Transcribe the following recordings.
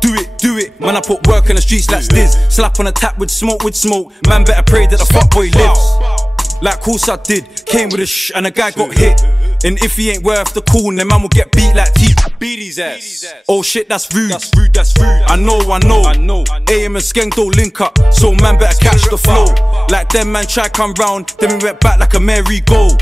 Do it, do it, man. I put work in the streets like this. Slap on a tap with smoke, with smoke. Man, better pray that the fuck boy lives. Like course I did, came with a sh and a guy got hit. And if he ain't worth the call, then man will get beat like teeth. Beat his ass. Oh shit, that's rude. That's rude, that's rude. I know, I know. I know. AM and Skeng don't link up, so man better catch the flow. Like them man try come round, then we went back like a merry go.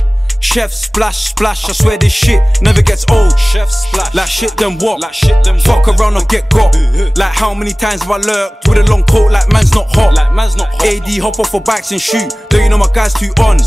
Chef splash, splash, I swear this shit never gets old. Chef splash. Like shit, then what? Like shit, then Fuck around or get got. Like how many times have I lurked with a long coat like man's not hot? Like man's not hot. AD hop off for bikes and shoot. Though you know my guys too on.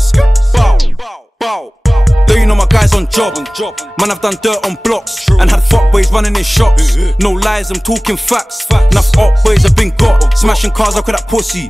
Bow, bow. bow. Though you know my guys on job. On job. Man, I've done dirt on blocks and had fuckboys running in shops. No lies, I'm talking facts. Enough up boys have been got. Smashing cars up with that pussy.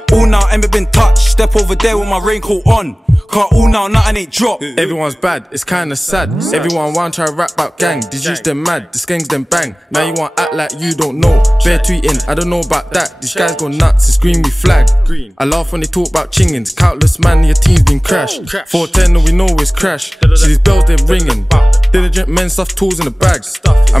All now, ain't been touched. Step over there with my raincoat on. Car all now, nothing ain't dropped. Everyone's bad, it's kinda sad. Everyone want try rap about gang. These youths them mad, the skanks them bang. Now you want act like you don't know. Bear tweeting, I don't know about that. These guys go nuts, it's green we flag. I laugh when they talk about chingings. Countless man, your team's been oh, crashed. 410, all we know is crash. So these bells they're ringing. Diligent men stuff tools in the bags. A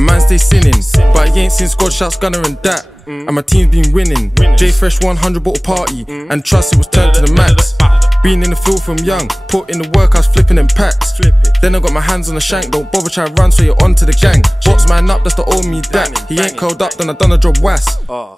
man stay sinning, but he ain't seen squad shots, gunner and that. And my team's been winning. J Fresh 100 bottle party, and trust it was turned to the max. Been in the field from young, put in the work, I was flipping them packs. Then I got my hands on the shank, don't bother try run, so you're on to the gang. Box man up, that's the old me that. He ain't curled up, then I done a job was.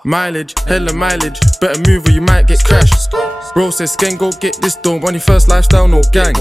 Mileage, hella mileage, better move or you might get crashed. Bro says, Sken, go get this dome, money first lifestyle, no gang.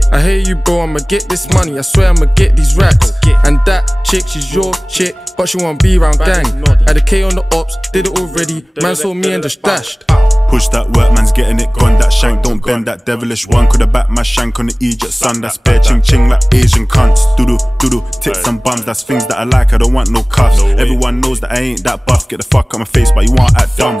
I hear you, bro, I'ma get this money, I swear I'ma get these racks. And that chick, she's your chick, but she wanna be round gang. Had a K on the ops, did it already, man saw me and just dashed. Ah. Push that work, man's getting it gone. That shank don't bend, that devilish one. Coulda back my shank on the Egypt sun. That's bare ching ching like Asian cunts. Doodle doodle, tits and bums. That's things that I like. I don't want no cuffs. Everyone knows that I ain't that buff. Get the fuck out my face, but you want act dumb.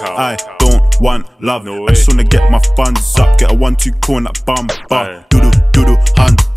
I don't want love. I just wanna get my funds up. Get a one two cool in that bum bar. Doodle doodle hunter.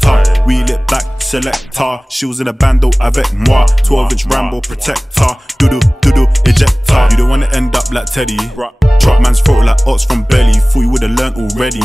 Wheel it back, selector. She was in a bando avec moi. 12 inch Rambo protector. Doodle doodle ejector. You don't wanna end up like Teddy. Drop man's throat like ox from belly. Thought you would've learnt already.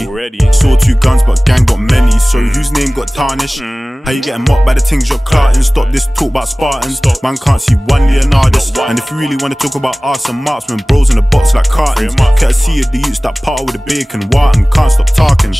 Saw two guns, but gang got many. So whose name got tarnished? How you getting mocked by the things you're clarting? Stop this talk about Spartans. Man can't see one Leonardo. And if you really wanna talk about us and marksmen, bros in the box like cartons. Courtesy of the youths that part with the bacon. Wharton can't stop talking.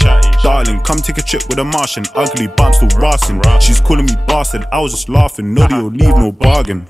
Darling, come take a trip with a Martian. Ugly bum still rassing. She's calling me bastard. I was just laughing. No deal, leave no bargain.